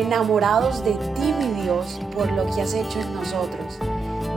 enamorados de ti, mi Dios, por lo que has hecho en nosotros.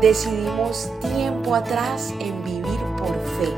Decidimos tiempo atrás en vivir por fe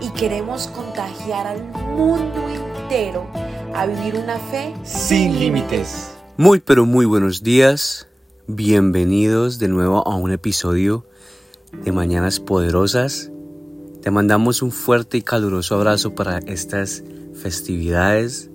y queremos contagiar al mundo entero a vivir una fe sin límites. Muy pero muy buenos días. Bienvenidos de nuevo a un episodio de Mañanas Poderosas. Te mandamos un fuerte y caluroso abrazo para estas festividades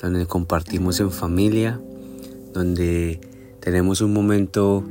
donde compartimos en familia, donde tenemos un momento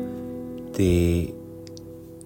de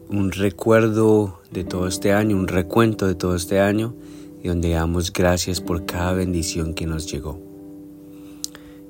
un recuerdo de todo este año, un recuento de todo este año y donde damos gracias por cada bendición que nos llegó.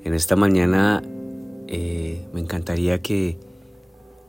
En esta mañana eh, me encantaría que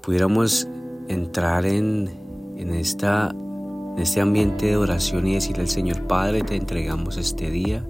pudiéramos entrar en, en, esta, en este ambiente de oración y decirle al Señor, Padre, te entregamos este día.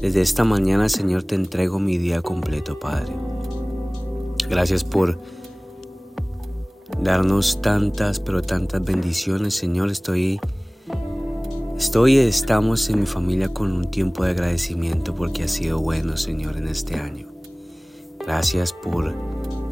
Desde esta mañana, Señor, te entrego mi día completo, Padre. Gracias por darnos tantas, pero tantas bendiciones, Señor. Estoy, estoy y estamos en mi familia con un tiempo de agradecimiento porque ha sido bueno, Señor, en este año. Gracias por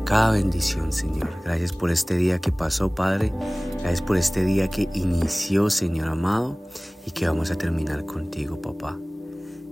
cada bendición, Señor. Gracias por este día que pasó, Padre. Gracias por este día que inició, Señor amado, y que vamos a terminar contigo, papá.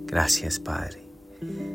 Gracias, Padre.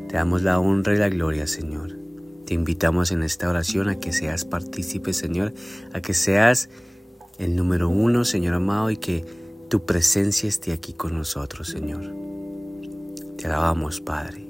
Te damos la honra y la gloria, Señor. Te invitamos en esta oración a que seas partícipe, Señor, a que seas el número uno, Señor amado, y que tu presencia esté aquí con nosotros, Señor. Te alabamos, Padre.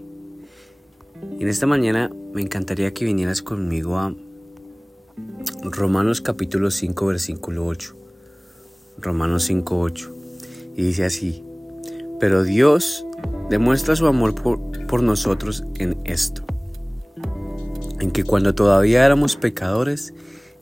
Y en esta mañana me encantaría que vinieras conmigo a Romanos capítulo 5, versículo 8. Romanos 5, 8. Y dice así, pero Dios demuestra su amor por, por nosotros en esto, en que cuando todavía éramos pecadores,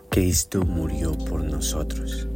Cristo murió por nosotros.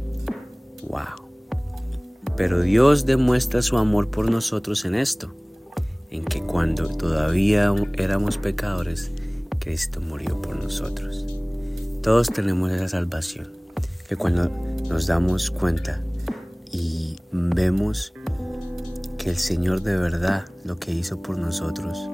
Wow. Pero Dios demuestra su amor por nosotros en esto, en que cuando todavía éramos pecadores, Cristo murió por nosotros. Todos tenemos esa salvación, que cuando nos damos cuenta y vemos que el Señor de verdad lo que hizo por nosotros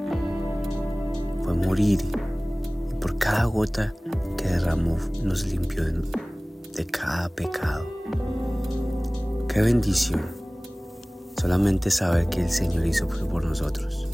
fue morir y por cada gota que derramó nos limpió de, cada pecado. Qué bendición solamente saber que el Señor hizo por nosotros.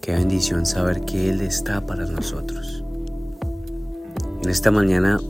Qué bendición saber que Él está para nosotros. En esta mañana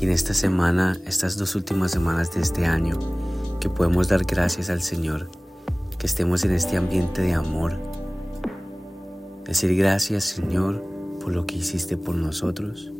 y en esta semana, estas dos últimas semanas de este año, que podemos dar gracias al Señor, que estemos en este ambiente de amor. Decir gracias Señor por lo que hiciste por nosotros.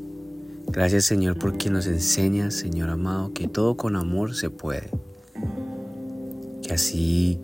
Gracias Señor porque nos enseñas, Señor amado, que todo con amor se puede. Que así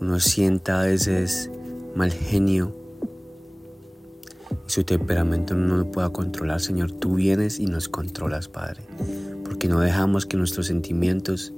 uno sienta a veces mal genio y su temperamento no lo pueda controlar, Señor. Tú vienes y nos controlas, Padre. Porque no dejamos que nuestros sentimientos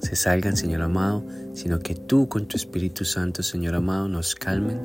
se salgan, Señor amado, sino que tú con tu Espíritu Santo, Señor amado, nos calmen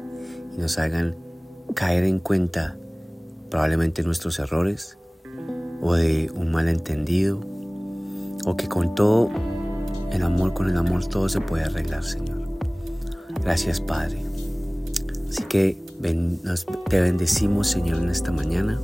y nos hagan caer en cuenta probablemente nuestros errores o de un malentendido o que con todo el amor, con el amor todo se puede arreglar, Señor. Gracias, Padre. Así que te bendecimos, Señor, en esta mañana.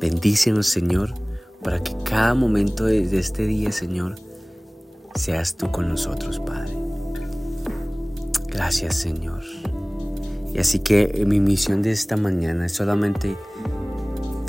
Bendícenos, Señor, para que cada momento de este día, Señor, seas tú con nosotros, Padre. Gracias, Señor. Y así que eh, mi misión de esta mañana es solamente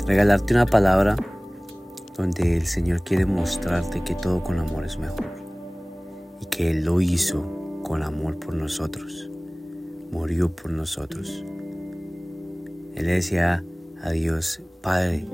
regalarte una palabra donde el Señor quiere mostrarte que todo con amor es mejor y que Él lo hizo con amor por nosotros, murió por nosotros. Él decía a Dios, Padre,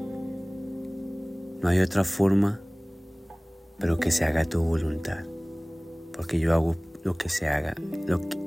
no hay otra forma pero que se haga tu voluntad, porque yo hago lo que se haga,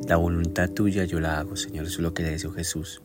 la voluntad tuya yo la hago, Señor, eso es lo que le dijo Jesús,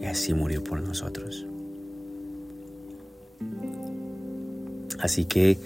y así murió por nosotros. Así que,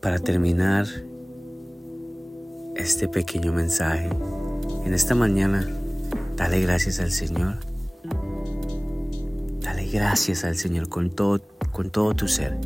para terminar este pequeño mensaje, en esta mañana, dale gracias al Señor. Dale gracias al Señor con todo, con todo tu ser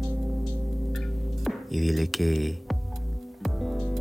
y dile que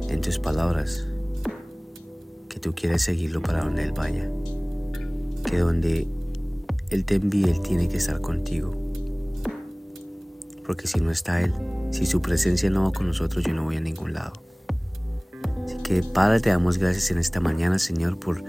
en tus palabras que tú quieres seguirlo para donde Él vaya. que donde Él te envíe, Él tiene que estar contigo. Porque si no está Él, si su presencia no va con nosotros, yo no voy a ningún lado. Así que Padre, te damos gracias en esta mañana, Señor, por,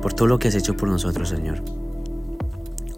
por todo lo que has hecho por nosotros, Señor.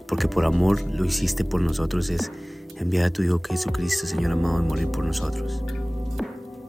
Porque por amor lo hiciste por nosotros, es enviar a tu Hijo Jesucristo, Señor amado, y morir por nosotros.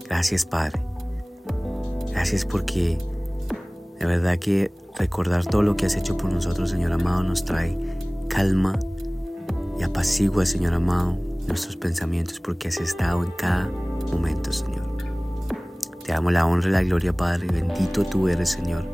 Gracias, Padre. Gracias porque de verdad que recordar todo lo que has hecho por nosotros, Señor amado, nos trae calma y apacigua, Señor amado, nuestros pensamientos porque has estado en cada momento, Señor. Te damos la honra y la gloria, Padre. Bendito tú eres, Señor.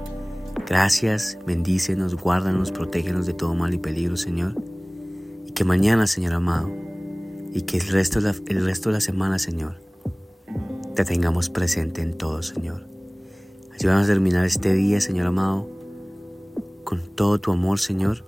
Gracias, bendícenos, guárdanos, protégenos de todo mal y peligro, Señor. Y que mañana, Señor amado, y que el resto de la, el resto de la semana, Señor, te tengamos presente en todo, Señor. Ayúdanos a terminar este día, Señor amado, con todo tu amor, Señor.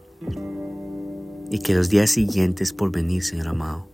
Y que los días siguientes por venir, Señor amado,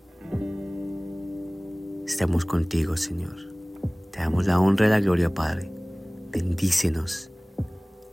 estemos contigo, Señor. Te damos la honra y la gloria, Padre. Bendícenos,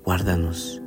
guárdanos.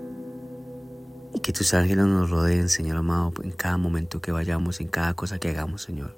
Y que tus ángeles nos rodeen, Señor amado, en cada momento que vayamos, en cada cosa que hagamos, Señor.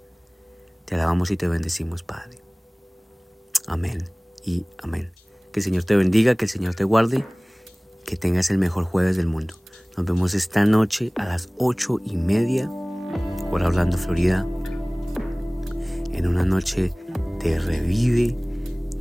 Te alabamos y te bendecimos, Padre. Amén y amén. Que el Señor te bendiga, que el Señor te guarde, que tengas el mejor jueves del mundo. Nos vemos esta noche a las ocho y media, por Orlando, Florida, en una noche de revive,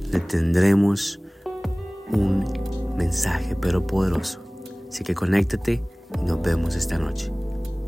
donde tendremos un mensaje, pero poderoso. Así que conéctate nos vemos esta noche.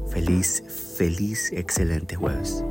Feliz, feliz, excelente jueves.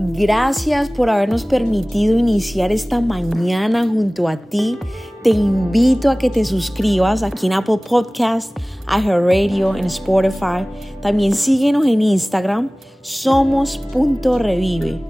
Gracias por habernos permitido iniciar esta mañana junto a ti. Te invito a que te suscribas aquí en Apple Podcast, Radio, en Spotify. También síguenos en Instagram, somos.revive.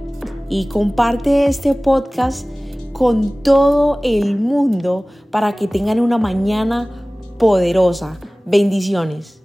Y comparte este podcast con todo el mundo para que tengan una mañana poderosa. Bendiciones.